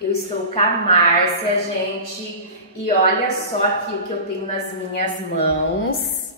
Eu estou com a Márcia, gente, e olha só aqui o que eu tenho nas minhas mãos.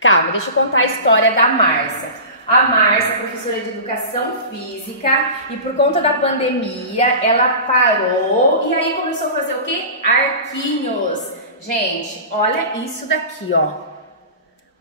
Calma, deixa eu contar a história da Márcia. A Márcia, professora de educação física, e por conta da pandemia, ela parou e aí começou a fazer o quê? Arquinhos. Gente, olha isso daqui, ó.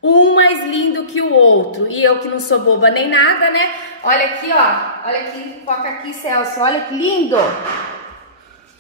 Um mais lindo que o outro. E eu que não sou boba nem nada, né? Olha aqui, ó. Olha aqui, foca aqui, Celso. Olha que lindo.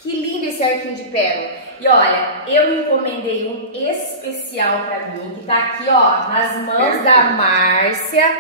Que lindo esse arquinho de pérola. E olha, eu encomendei um especial pra mim, que tá aqui, ó, nas mãos perfeito. da Márcia,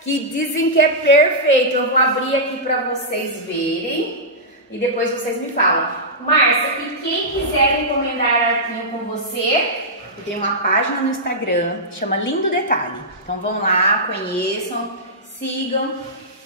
que dizem que é perfeito. Eu vou abrir aqui pra vocês verem e depois vocês me falam. Márcia, e quem quiser encomendar arquinho com você, tem uma página no Instagram, chama Lindo Detalhe. Então vão lá, conheçam, sigam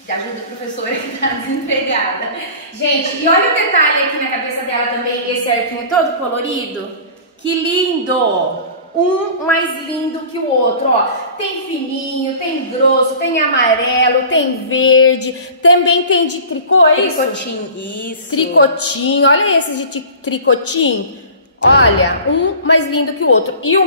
que ajuda a professora que tá desempregada. Gente, e olha o detalhe aqui na cabeça dela também, esse arquinho todo colorido. Que lindo! Um mais lindo que o outro, ó. Tem fininho, tem grosso, tem amarelo, tem verde, também tem de tricô, é isso? Tricotinho, isso. Tricotinho, olha esses de tricotinho. Olha, um mais lindo que o outro. E o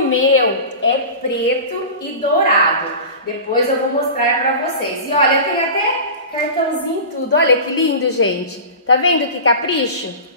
meu é preto e dourado. Depois eu vou mostrar pra vocês. E olha, tem até Cartãozinho tudo. Olha que lindo, gente. Tá vendo que capricho?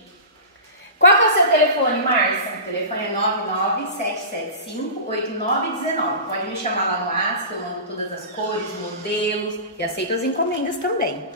Qual é o seu telefone, Márcia? O telefone é 997758919. Pode me chamar lá no WhatsApp, eu mando todas as cores, modelos e aceito as encomendas também.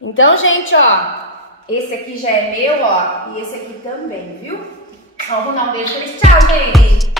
Então, gente, ó, esse aqui já é meu, ó, e esse aqui também, viu? Vou dar um beijo pra eles.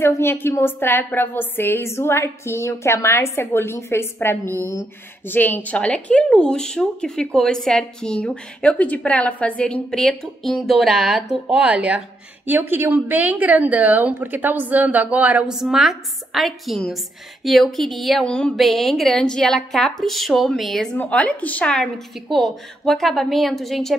Eu vim aqui mostrar para vocês o arquinho que a Márcia Golim fez para mim. Gente, olha que luxo que ficou esse arquinho. Eu pedi para ela fazer em preto e em dourado, olha. E eu queria um bem grandão, porque tá usando agora os Max arquinhos. E eu queria um bem grande e ela caprichou mesmo. Olha que charme que ficou. O acabamento, gente, é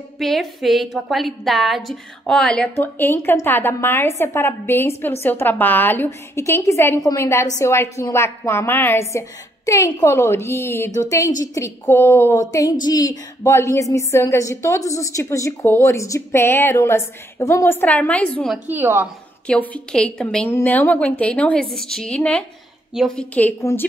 perfeito, a qualidade. Olha, tô encantada. Márcia, parabéns pelo seu trabalho trabalho. E quem quiser encomendar o seu arquinho lá com a Márcia, tem colorido, tem de tricô, tem de bolinhas miçangas de todos os tipos de cores, de pérolas. Eu vou mostrar mais um aqui, ó, que eu fiquei também, não aguentei, não resisti, né? E eu fiquei com de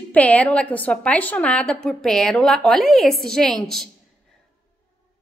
pérola, que eu sou apaixonada por pérola. Olha esse, gente.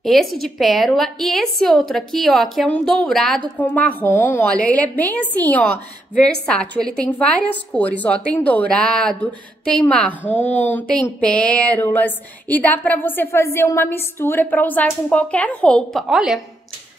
Esse de pérola e esse outro aqui, ó, que é um dourado com marrom, olha, ele é bem assim, ó, versátil. Ele tem várias cores, ó, tem dourado, tem marrom, tem pérolas e dá pra você fazer uma mistura pra usar com qualquer roupa. Olha,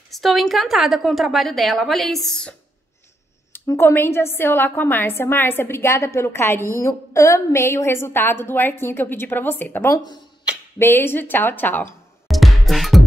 estou encantada com o trabalho dela, olha isso. Encomende a seu lá com a Márcia. Márcia, obrigada pelo carinho. Amei o resultado do arquinho que eu pedi pra você, tá bom? Beijo, tchau, tchau. Hey.